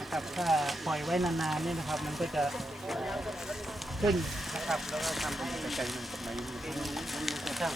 นะครับถ้าปล่อยไว้นานๆเนี่ยนะครับ มันก็จะขึ้นนะครับแล้วก็ทำให้ใจมันกับในเป็นเป็นสร้าง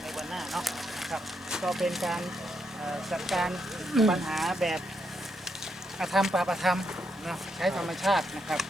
ในวันหน้าเนาะครับก็เป็นการจัดการปัญหาแบบอาธรรมปราบอธรรมเนาะใช้ธรรมชาตินะครับ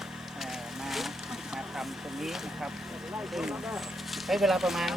มามาทำตรงนี้นะครับใช้เวลาประมาณ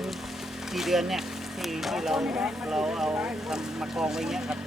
กี่เดือนเนี่ยที่ที่เราเราเอาทำมากองไว้เงี้ยครับ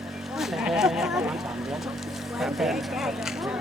ประมาณสามเดือนสามเดือนใ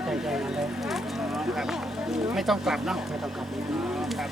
ช่ใช่เลยครับไม่ต้องกลับเนาะไม่ต้องกลับครับ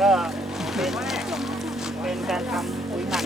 ก็เป็นเป็นการทำปุ๋ยหมัก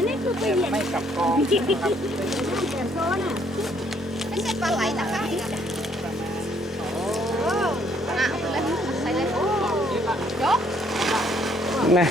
ไม่กลับกองครับไม่ใช่ปลาไหลนะคะประมาณอะเอาไปเลยใส่เลยยกนะ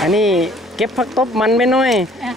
อันนี้ เก็บผักตบมันไปหน่อย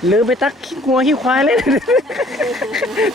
หรือไปตักขี้งัวขี้ควายเลย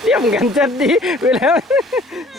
เตรียมกันจัดดีไปแล้ว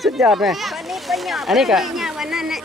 สุดยอดเลยวันนี้ประหยัดอันนี้ก็เนี่ยวันนั้นเนี่ย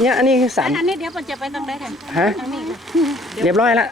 เนี่ยอันนี้คือสามอันนี้เดี๋ยวมันจะไปตั้งได้ค่ะฮะทางนี้ค่ะเรียบร้อยละ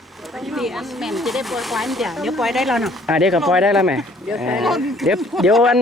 ที่อันแม่มจะได้ปล่อยควายมันเดี๋ยวเดี๋ยวปล่อยได้แล้วเนาะอ่าเดี๋ยวก็ปล่อยได้แล้วแม่เออเดี๋ยวเดี๋ยวอัน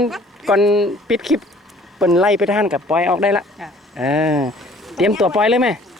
ก่อนปิดคลิปเปิ่นไล่ไปท่านกับปล่อยออกได้ละค่ะเออเตรียมตัวปล่อยเลยแม่คน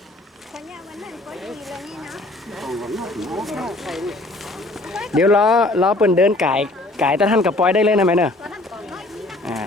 เดี๋ยวล้อล้อเปิ่นเดินไก่ไก่ตาท่านกับปอยได้เลยนะแม่เนอะอ่า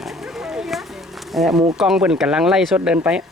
เนี่ยหมูกล้องเปิ่นกำลังไล่สดเดินไปทั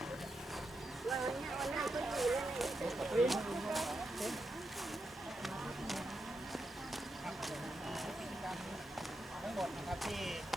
้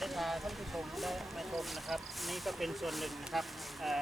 ได้พาท่านผู้ชมได้มาชมนะครับ นี่ก็เป็นส่วนหนึ่งนะครับ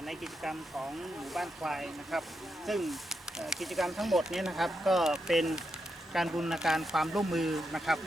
ในกิจกรรมของหมู่บ้านควายนะครับ ซึ่งกิจกรรมทั้งหมดนี้นะครับก็เป็นการบูรณาการความร่วมมือนะครับ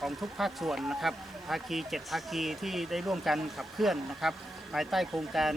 ของทุกภาคส่วนนะครับภาคีเจ็ดภาคีที่ได้ร่วมกันขับเคลื่อนนะครับ ภายใต้โครงการ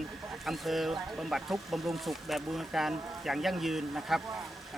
อำเภอบำบัดทุกบำรุงสุขแบบบูรณาการอย่างยั่งยืนนะครับ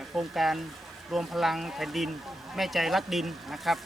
โครงการรวมพลังแผ่นดิน แม่ใจรักดินนะครับ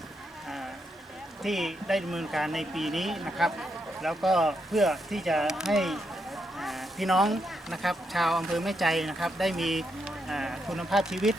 ที่ได้ดำเนินการในปีนี้นะครับ แล้วก็เพื่อที่จะให้พี่น้องนะครับชาวอำเภอแม่ใจนะครับ ได้มีคุณภาพชีวิต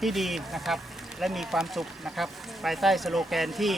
ที่ดีนะครับ และมีความสุขนะครับภายใต้สโลแกนที่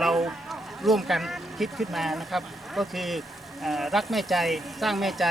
เราร่วมกันคิดขึ้นมานะครับ ก็คืออรักแม่ใจสร้างแม่ใจ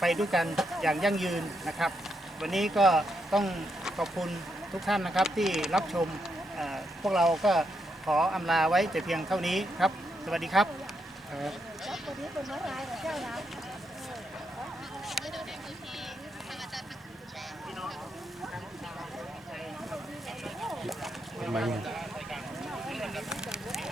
ไปด้วยกันอย่างยั่งยืนนะครับ วันนี้ก็ต้องขอบคุณทุกท่านนะครับที่รับชมพวกเราก็ ออำลาไว้แต่เพียงเท่านี้ครับ สวัสดีครับ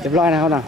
เรียบร้อยนะครับนะ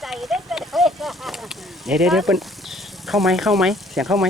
ใส่ได้ก็ได้ เดี๋ยวเดี๋ยวเดี๋ยวเปิ่นเข้าไหมเข้าไหมเสียงเข้าไหม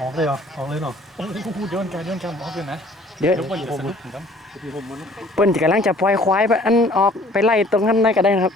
ออกเลยเหรอออกเลยเนาะโอ้ยพูดย้อนการย้อนคำออกเลยนะเดี๋ยวเดี๋ยวว่าอย่าสนุกครับพี่ผมมันเปิ้นกำลังจะปล่อยควายไปอันออกไปไล่ตรงนั้นได้ก็ได้นะครับ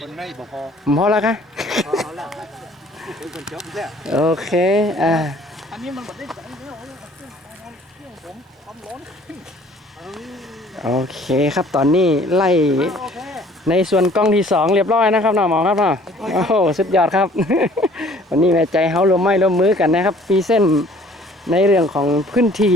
มันไม่บอกพอพอแล้วคะโอเคอ่าอันนี้มันแบบได้ใจโอเคครับตอนนี้ไล่ ในส่วนกล้องที่สองเรียบร้อยนะครับน้องหมอครับเนาะโอ้โหสุดยอดครับ วันนี้แม่ใจเฮาร่วมไม้ร่วมมือกันนะครับปีเส้นในเรื่องของพื้นที่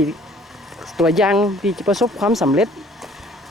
ตัวยางที่จะประสบความสำเร็จ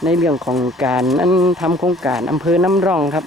ในเรื่องของการอันทำโครงการอำเภอน้ำร่องครับ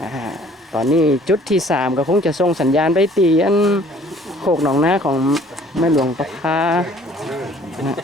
อตอนนี้จุดที่สามก็คงจะส่งสัญญาณไปตีอันโคกหนองนาของแม่หลวงประภานะ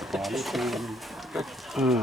อืม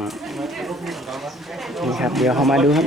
นี่ครับ เดี๋ยวเขามาดูครับ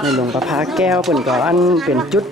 แม่หลวงประภาแก้วเปิ่นก็อันเป็นจุด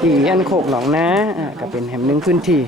ที่อันโคกหนองนาอ่าก็เป็นแห่งหนึ่งพื้นที่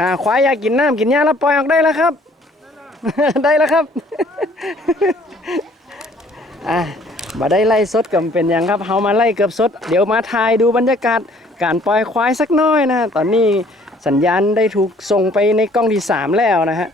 อ่าควายอยากกินน้ำกินหญ้าแล้วปล่อยออกได้แล้วครับ ได้แล้วครับอะบ่ได้ไล่สดก็เป็นอย่างครับเฮามาไล่เกือบสด เดี๋ยวมาถ่ายดูบรรยากาศ การปล่อยควายสักน้อยนะตอนนี้สัญญาณได้ถูกส่งไปในกล้องที่ 3 แล้วนะฮะ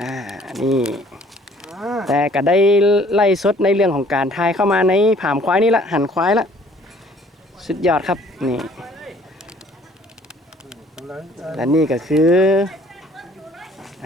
อ่านี่แต่ก็ได้ไล่สดในเรื่องของการถ่ายเข้ามาในผามควายนี่ละหันควายละสุดยอดครับนี่และนี่ก็คือ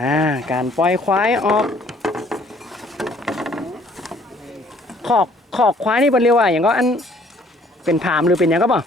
อ่าการปล่อยควายออกขอกขอกควายนี่เป็นเรียกว่าอย่างก็อันเป็นผามหรือเป็นอย่างก็บ่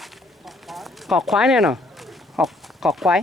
อกควายเนี่ยเนาะขอกขอกควาย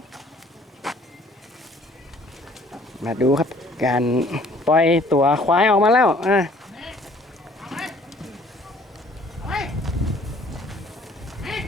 มาดูครับ การปล่อยตัวควายออกมาแล้วอะ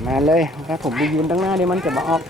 มาเลยครับผมไปยืนตั้งหน้าเดี๋ยวมันจะมาออก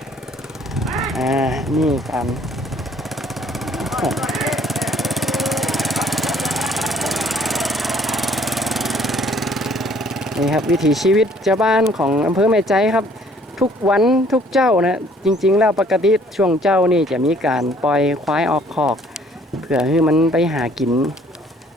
อ่า นี่การนี่ครับวิถีชีวิตชาวบ้านของอำเภอแม่ใจครับ ทุกวันทุกเจ้านะจริง ๆ แล้วปกติช่วงเจ้านี่จะมีการปล่อยควายออกคอก เพื่อให้มันไปหากิน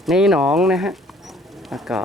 ในหนองนะฮะแล้วก็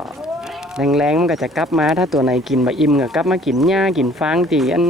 แรงๆมันก็จะกลับมาถ้าตัวไหนกินบะอิ่มก็กลับมากินหญ้ากินฟางตีอัน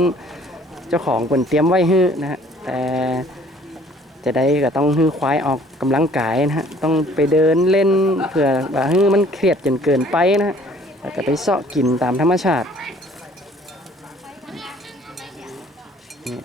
เจ้าของคนเตรียมไว้ให้นะฮะแต่จะได้ก็ต้องให้ควายออกกำลังกายนะฮะต้องไปเดินเล่นเพื่อว่าให้มันเครียดจนเกินไปนะฮะแล้วก็ไปเสาะกินตามธรรมชาติ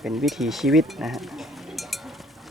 เป็นวิถีชีวิตนะฮะ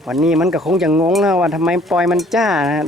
วันนี้มันก็คงจะงงนะว่าทำไมปล่อยมันจ้านะฮะ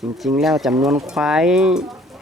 จริงๆแล้วจำนวนควาย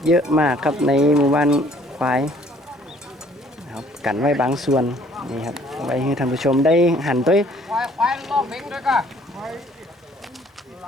เยอะมากครับในหมู่บ้านควายนะครับกันไว้บางส่วนนี่ครับไว้ให้ท่านผู้ชมได้หันตัวควายควายลอมเม้งด้วยก็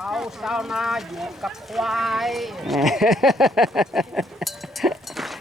เราชาวนาอยู่กับควาย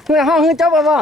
เพื่อห้องคือจบแล้วป่ะ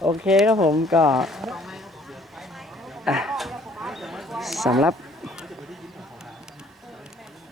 โอเคครับผมก็อะสำหรับ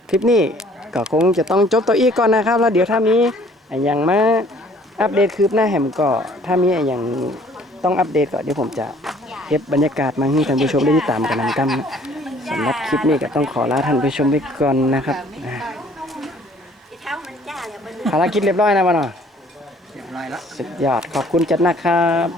คลิปนี้ก็คงจะต้องจบตัวอีกก่อนนะครับ แล้วเดี๋ยวถ้ามีอะไรอย่างมาอัปเดตคืบหน้าแหมก็ถ้ามีอะไรอย่างต้องอัปเดตก็เดี๋ยวผมจะเก็บบรรยากาศมาให้ท่านผู้ชมได้ติดตามกันนำกันนะำหรับคลิปนี้ก็ต้องขอลาท่านผู้ชมไปก่อนนะครับอะภารกิจเรียบร้อยนะวะเนาะเรียบร้อยแล้วสุดยอดขอบคุณจัดนะครับ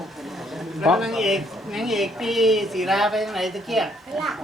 แล้วนางเอกนางเอกพี่ศิลาไปทางไหนตะเกียบ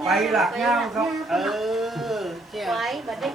ไปหลักย่างครับเออเกียบไว้บัดได้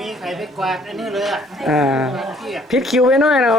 มีใครไปกวาดอันนี้เลยอะอ่าเกียบพิดคิวไปหน่อยนะ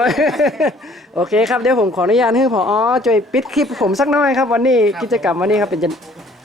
โอเคครับเดี๋ยวผมขออนุญาตให้พอช่วยปิดคลิปผมสักหน่อยครับ วันนี้กิจกรรมวันนี้ครับเป็นจะ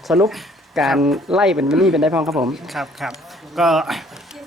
สรุปการไล่เป็นนนี้เป็นได้พองครับผม ครับครับก็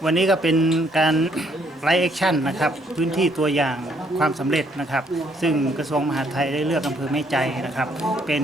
วันนี้ก็เป็นการไลฟ์แอคชั่นนะครับพื้นที่ตัวอย่างความสำเร็จนะครับ ซึ่งกระทรวงมหาดไทยได้เลือกอำเภอแม่ใจนะครับ เป็น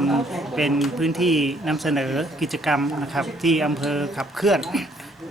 เป็นพื้นที่นำเสนอกิจกรรมนะครับ ที่อำเภอขับเคลื่อน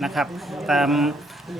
นะครับ ตาม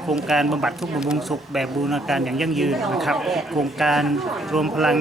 โครงการบำบัดทุกข์บำรุงสุขแบบบูรณาการอย่างยั่งยืนนะครับ โครงการรวมพลัง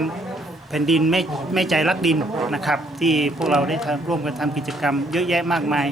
แผ่นดินไม่ไม่ใจรักดินนะครับ ที่พวกเราได้ทำร่วมกันทำกิจกรรมเยอะแยะมากมาย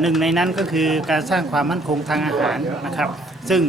หนึ่งในนั้นก็คือการสร้างความมั่นคงทางอาหารนะครับ ซึ่ง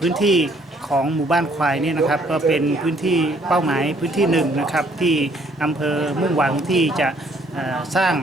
พื้นที่ของหมู่บ้านควายเนี่ยนะครับก็เป็นพื้นที่เป้าหมายพื้นที่หนึ่งนะครับที่อำเภอมุ่งหวังที่จะสร้าง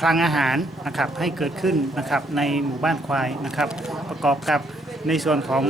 คลังอาหารนะครับให้เกิดขึ้นนะครับในหมู่บ้านควายนะครับ ประกอบกับ ในส่วนของ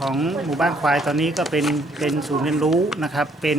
ของหมู่บ้านควายตอนนี้ก็เป็นเป็นศูนย์เรียนรู้นะครับเป็น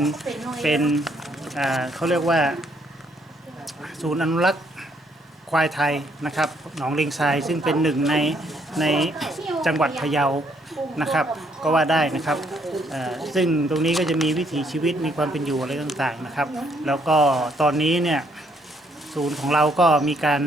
เป็นเขาเรียกว่า ศูนย์อนุรักษ์ควายไทยนะครับหนองเลงทรายซึ่งเป็นหนึ่งในในจังหวัดพะเยานะครับก็ว่าได้นะครับซึ่งตรงนี้ก็จะมีวิถีชีวิตมีความเป็นอยู่อะไรต่างๆนะครับ แล้วก็ตอนนี้เนี่ยศูนย์ของเราก็มีการ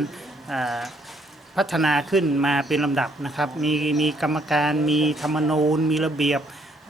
พัฒนาขึ้นมาเป็นลำดับนะครับ มีมีกรรมการมีธรรมนูญ มีระเบียบ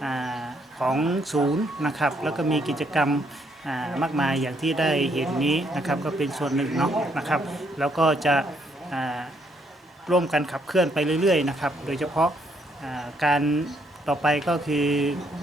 อของศูนย์นะครับ แล้วก็มีกิจกรรมมากมายอย่างที่ได้เห็นนี้นะครับก็เป็นส่วนหนึ่งเนาะนะครับ แล้วก็จะร่วมกันขับเคลื่อนไปเรื่อยๆนะครับ โดยเฉพาะการต่อไปก็คือ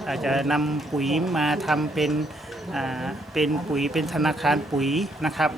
อาจจะนำปุ๋ยมาทำเป็น เป็นปุ๋ยเป็นธนาคารปุ๋ยนะครับ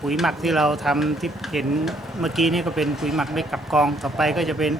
ปุ๋ยหมักที่เราทำที่เห็นเมื่อกี้นี่ก็เป็นปุ๋ยหมักด้กับกองต่อไปก็จะเป็น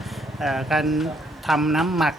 การทำน้ำหมัก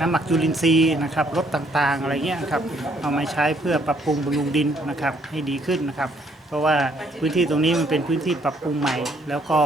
น้ำหมักจุลินทรีย์นะครับรถต่างๆอะไรเงี้ยครับเอามาใช้เพื่อปรับปรุงบำรุงดินนะครับให้ดีขึ้นนะครับ เพราะว่าพื้นที่ตรงนี้มันเป็นพื้นที่ปรับปรุงใหม่ แล้วก็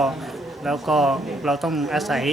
แล้วก็เราต้องอาศัย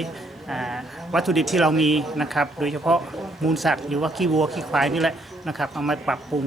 วัตถุดิบที่เรามีนะครับ โดยเฉพาะมูลสัตว์หรือว่าขี้วัวขี้ควายนี่แหละนะครับเอามาปรับปรุง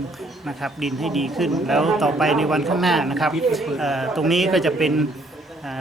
นะครับดินให้ดีขึ้น แล้วต่อไปในวันข้างหน้านะครับตรงนี้ก็จะเป็น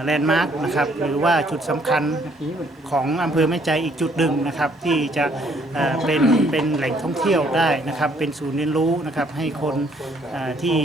แลนด์มาร์กนะครับหรือว่าจุดสำคัญของอำเภอแม่ใจอีกจุดหนึ่งนะครับ ที่จะเป็นเป็นแหล่งท่องเที่ยวได้นะครับ เป็นศูนย์เรียนรู้นะครับให้คนที่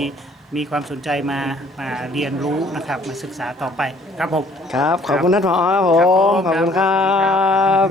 มีความสนใจมามาเรียนรู้นะครับมาศึกษาต่อไปครับผม ครับ ขอบคุณท่านผอครับผครับผม ม ขอบคุณคครัรับ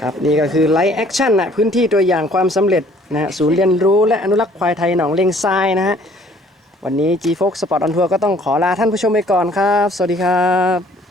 ครับ นี่ก็คือไลฟ์แอคชั่นนะพื้นที่ตัวอย่างความสำเร็จนะฮะศูนย์เรียนรู้และอนุรักษ์ควายไทยหนองเลงทรายนะฮะ วันนี้ G Fox Sport on Tour ก็ต้องขอลาท่านผู้ชมไปก่อนครับ สวัสดีครับ